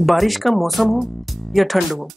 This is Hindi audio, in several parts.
बारिश का मौसम हो या ठंड हो,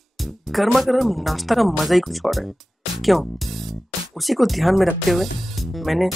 गर्मा गर्म नाश्ता का मज़ा ही कुछ और है। क्यों? उसी को ध्यान में रखते हुए मैंने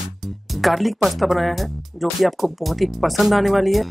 गार्लिक पास्ता बनाया है, जो कि आपको बहुत ही पसंद आने वाली है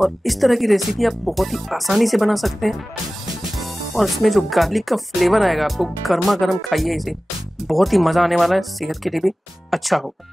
और इस तरह की रेसिपी आप बहुत ही आसानी से बना सकते हैं। और इसमें जो गार्लिक का फ्लेवर आएगा, आपको गर्मा गर्म खाइए इसे, बहुत ही मज़ा आने वाला है, सेहत के लिए भी अच्छा होगा।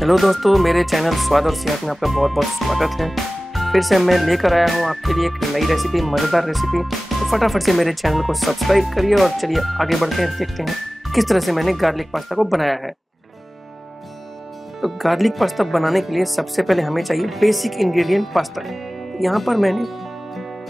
हेलो दोस्तों, मेरे चैनल स्वाद और सेहत में आपका बहुत बहुत स्वागत है। फिर से मैं लेकर आया हूँ आपके लिए एक नई रेसिपी मज़ेदार रेसिपी तो फटाफट से मेरे चैनल को सब्सक्राइब करिए और चलिए आगे बढ़ते हैं, देखते हैं किस तरह से मैंने गार्लिक पास्ता को बनाया है। तो गार्लिक पास्ता बनाने के लिए सबसे पहले हमें चाहिए बेसिक इंग्रेडिएंट पास्ता यहाँ पर मैंने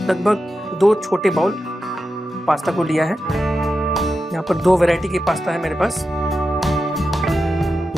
लगभग दो छोटे बाउल पास्ता को लिया है। यहाँ पर दो वैरायटी के पास्ता है मेरे पास,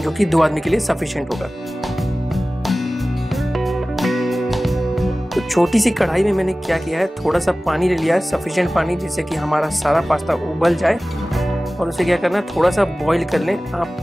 जो कि दो आदमी के लिए सफिशिएंट होगा। छोटी सी कढ़ाई में मैंने क्या किया है, थोड़ा सा पानी ले लिया है सफिशिएंट पानी, जिससे कि हमारा सारा पास्ता उबल जाए। और उसे क्या करना है, थोड़ा सा बॉईल कर लें, आप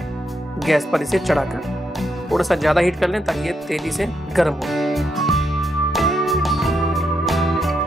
गैस पर इसे चढ़ाकर। थोड़ा सा ज़्यादा हीट कर लें, ताकि ये तेज़ी से गर्म हो।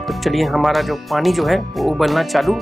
तो चलिए, हमारा जो पानी जो है, वो उबलना चालू।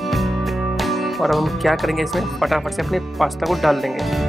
और हम क्या करेंगे इसमें? फटाफट से अपने पास्ता को डाल देंगे।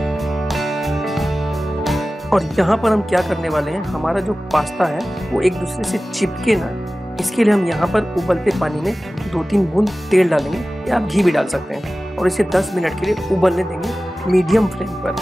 और यहाँ पर हम क्या करने वाले हैं? हमारा जो पास्ता है, वो एक दूसरे से चिपके ना, इसके लिए हम यहाँ पर उबलते पानी में दो तीन बूंद तेल डालेंगे या आप घी भी डाल सकते हैं और इसे 10 मिनट के लिए उबलने देंगे मीडियम फ्लेम पर।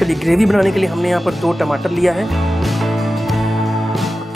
चलिए, ग्रेवी बनाने के लिए हमने यहाँ पर दो टमाटर लिया है।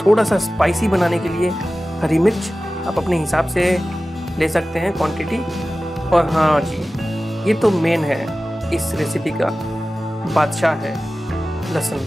थोड़ा सा स्पाइसी बनाने के लिए हरी मिर्च आप अपने हिसाब से ले सकते हैं क्वांटिटी और हाँ जी, ये तो मेन है। इस रेसिपी का बादशाह है लहसुन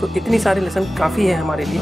तो इतनी सारी लहसुन काफ़ी है हमारे लिए।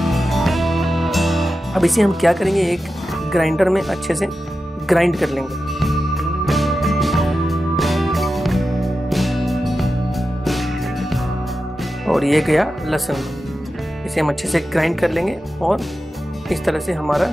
अब इसे हम क्या करेंगे? एक ग्राइंडर में अच्छे से ग्राइंड कर लेंगे। और ये गया लहसुन इसे हम अच्छे से ग्राइंड कर लेंगे और इस तरह से हमारा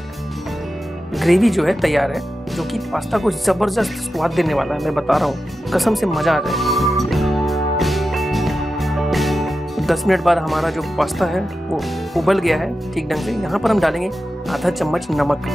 ग्रेवी जो है तैयार है। जो कि पास्ता को ज़बरदस्त स्वाद देने वाला है, मैं बता रहा हूँ। कसम से मज़ा आ जाए। दस मिनट बाद हमारा जो पास्ता है, वो उबल गया है, ठीक ढंग से। यहाँ पर हम डालेंगे आधा चम्मच नमक।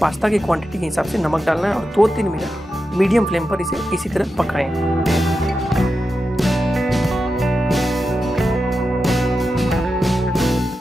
पास्ता की क्वांटिटी के हिसाब से नमक डालना है और दो तीन मिनट मीडियम फ्लेम पर इसे इसी तरह पकाएँ।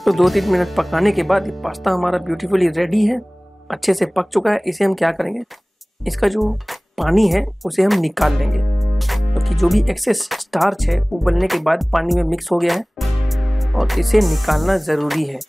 तो दो तीन मिनट पकाने के बाद ये पास्ता हमारा ब्यूटीफुली रेडी है। अच्छे से पक चुका है, इसे हम क्या करेंगे? इसका जो पानी है, उसे हम निकाल लेंगे। क्योंकि तो जो भी एक्सेस स्टार्च है उबलने के बाद पानी में मिक्स हो गया है और इसे निकालना ज़रूरी है।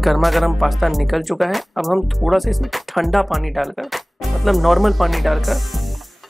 गर्मा गर्म पास्ता निकल चुका है। अब हम थोड़ा सा इसमें ठंडा पानी डालकर मतलब नॉर्मल पानी डालकर,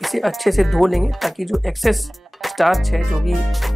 इसे अच्छे से धो लेंगे ताकि जो एक्सेस स्टार्च है, जो भी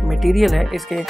मटेरियल है, इसके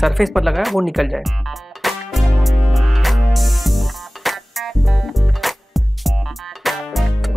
सरफेस पर लगा है वो निकल जाए।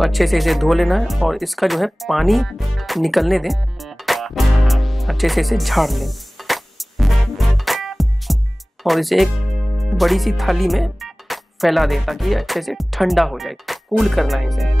अच्छे से इसे धो लेना है और इसका जो है पानी निकलने दें। अच्छे से इसे झाड़ लें। और इसे एक बड़ी सी थाली में फैला दें ताकि अच्छे से ठंडा हो जाए। कूल करना है इसे।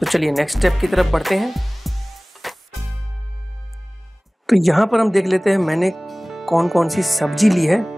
तो चलिए नेक्स्ट स्टेप की तरफ़ बढ़ते हैं। तो यहाँ पर हम देख लेते हैं मैंने कौन कौन सी सब्ज़ी ली है।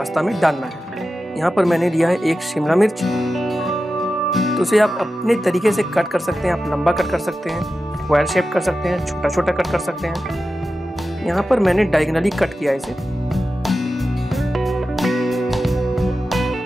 पास्ता में डालना है। यहाँ पर मैंने लिया है एक शिमला मिर्च। तो उसे आप अपने तरीके से कट कर सकते हैं, आप लंबा कट कर सकते हैं स्क्वायर शेप कर सकते हैं छोटा छोटा कट कर सकते हैं। यहाँ पर मैंने डायगनली कट किया इसे।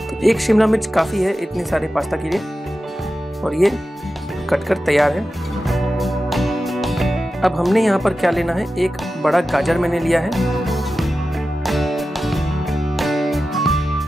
तो एक शिमला मिर्च काफ़ी है इतने सारे पास्ता के लिए। और ये कट कर तैयार है। अब हमने यहाँ पर क्या लेना है? एक बड़ा गाजर मैंने लिया है।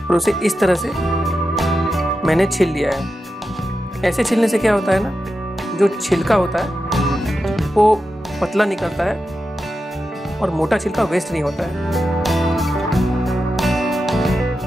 और उसे इस तरह से मैंने छिल लिया है। ऐसे छिलने से क्या होता है ना, जो छिलका होता है, वो पतला निकलता है और मोटा छिलका वेस्ट नहीं होता है।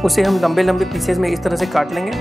उसे हम लंबे लंबे पीसेस में इस तरह से काट लेंगे।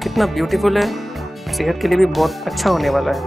कितना ब्यूटीफुल है। सेहत के लिए भी बहुत अच्छा होने वाला है।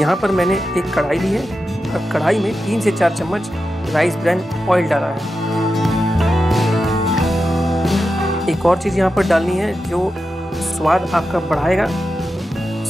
यहाँ पर मैंने एक कढ़ाई ली है। अब कढ़ाई में तीन से चार चम्मच राइस ब्रांड ऑयल डाला है। एक और चीज़ यहाँ पर डालनी है, जो स्वाद आपका बढ़ाएगा।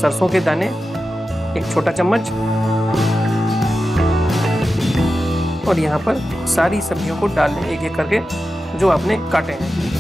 सरसों के दाने, एक छोटा चम्मच। और यहाँ पर सारी सब्जियों को डाल लें एक एक करके, जो आपने काटे हैं।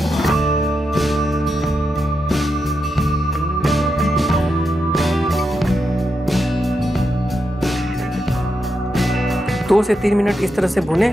दो से तीन मिनट इस तरह से भुने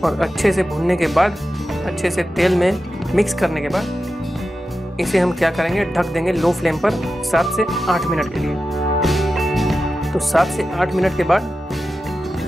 और अच्छे से भुनने के बाद, अच्छे से तेल में मिक्स करने के बाद, इसे हम क्या करेंगे? ढक देंगे लो फ्लेम पर सात से आठ मिनट के लिए। तो सात से आठ मिनट के बाद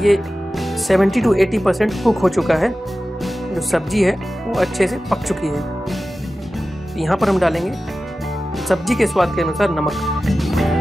ये 70 टू 80 परसेंट कुक हो चुका है। जो सब्ज़ी है, वो अच्छे से पक चुकी है। यहाँ पर हम डालेंगे सब्ज़ी के स्वाद के अनुसार नमक।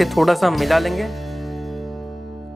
इसे थोड़ा सा मिला लेंगे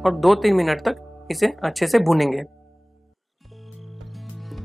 और दो तीन मिनट तक इसे अच्छे से भूनेंगे।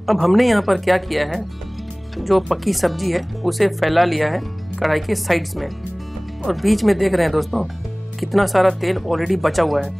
अब हमने यहाँ पर क्या किया है? जो पकी सब्ज़ी है, उसे फैला लिया है कढ़ाई के साइड्स में। और बीच में देख रहे हैं दोस्तों, कितना सारा तेल ऑलरेडी बचा हुआ है।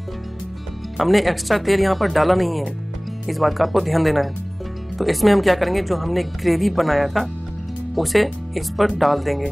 हमने एक्स्ट्रा तेल यहाँ पर डाला नहीं है। इस बात का आपको ध्यान देना है। तो इसमें हम क्या करेंगे? जो हमने ग्रेवी बनाया था, उसे इस पर डाल देंगे।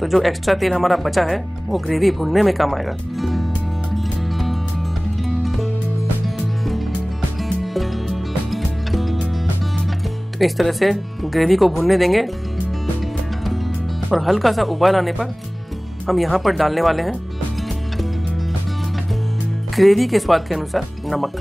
तो जो एक्स्ट्रा तेल हमारा बचा है वो ग्रेवी भुनने में काम आएगा। तो इस तरह से ग्रेवी को भुनने देंगे और हल्का सा उबाल आने पर हम यहाँ पर डालने वाले हैं ग्रेवी के स्वाद के अनुसार नमक।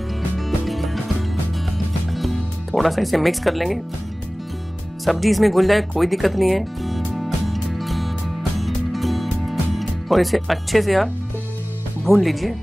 थोड़ा सा इसे मिक्स कर लेंगे। सब्ज़ी इसमें घुल जाए, कोई दिक्कत नहीं है। और इसे अच्छे से आप भून लीजिए,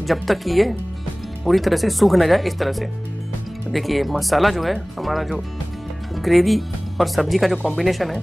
जब तक कि ये पूरी तरह से सूख ना जाए इस तरह से। तो देखिए मसाला जो है, हमारा जो ग्रेवी और सब्ज़ी का जो कॉम्बिनेशन है,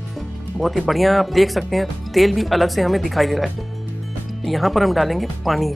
बहुत ही बढ़िया आप देख सकते हैं। तेल भी अलग से हमें दिखाई दे रहा है। यहाँ पर हम डालेंगे पानी।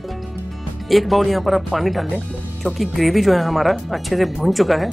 एक बाउल यहाँ पर आप पानी डाल लें, क्योंकि ग्रेवी जो है हमारा अच्छे से भुन चुका है।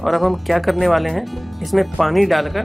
और अब हम क्या करने वाले हैं, इसमें पानी डालकर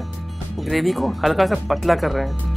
ग्रेवी को हल्का सा पतला कर रहे हैं।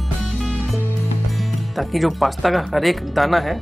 ताकि जो पास्ता का हर एक दाना है,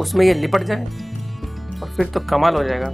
उसमें ये लिपट जाए और फिर तो कमाल हो जाएगा।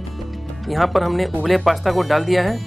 यहाँ पर हमने उबले पास्ता को डाल दिया है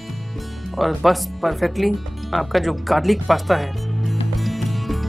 और बस परफेक्टली आपका जो गार्लिक पास्ता है,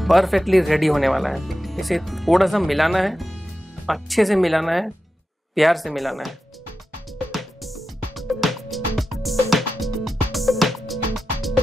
परफेक्टली रेडी होने वाला है। इसे थोड़ा सा मिलाना है, अच्छे से मिलाना है, प्यार से मिलाना है।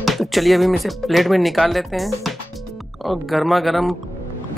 तो चलिए अभी हम इसे प्लेट में निकाल लेते हैं और गर्मा गर्म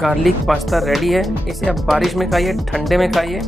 गार्लिक पास्ता रेडी है। इसे आप बारिश में खाइए, ठंडे में खाइए,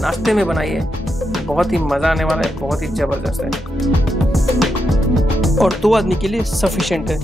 नाश्ते में बनाइए। बहुत ही मज़ा आने वाला है, बहुत ही ज़बरदस्त है। और दो आदमी के लिए सफिशेंट है।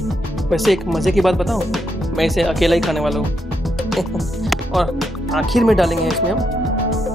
वैसे एक मज़े की बात बताऊँ, मैं इसे अकेला ही खाने वाला हूँ। और आखिर में डालेंगे इसमें हम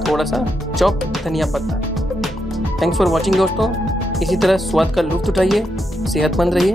थोड़ा सा चॉप धनिया पत्ता। थैंक्स फॉर वॉचिंग दोस्तों। इसी तरह स्वाद का लुफ्त उठाइए, सेहतमंद रहिए।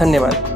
धन्यवाद।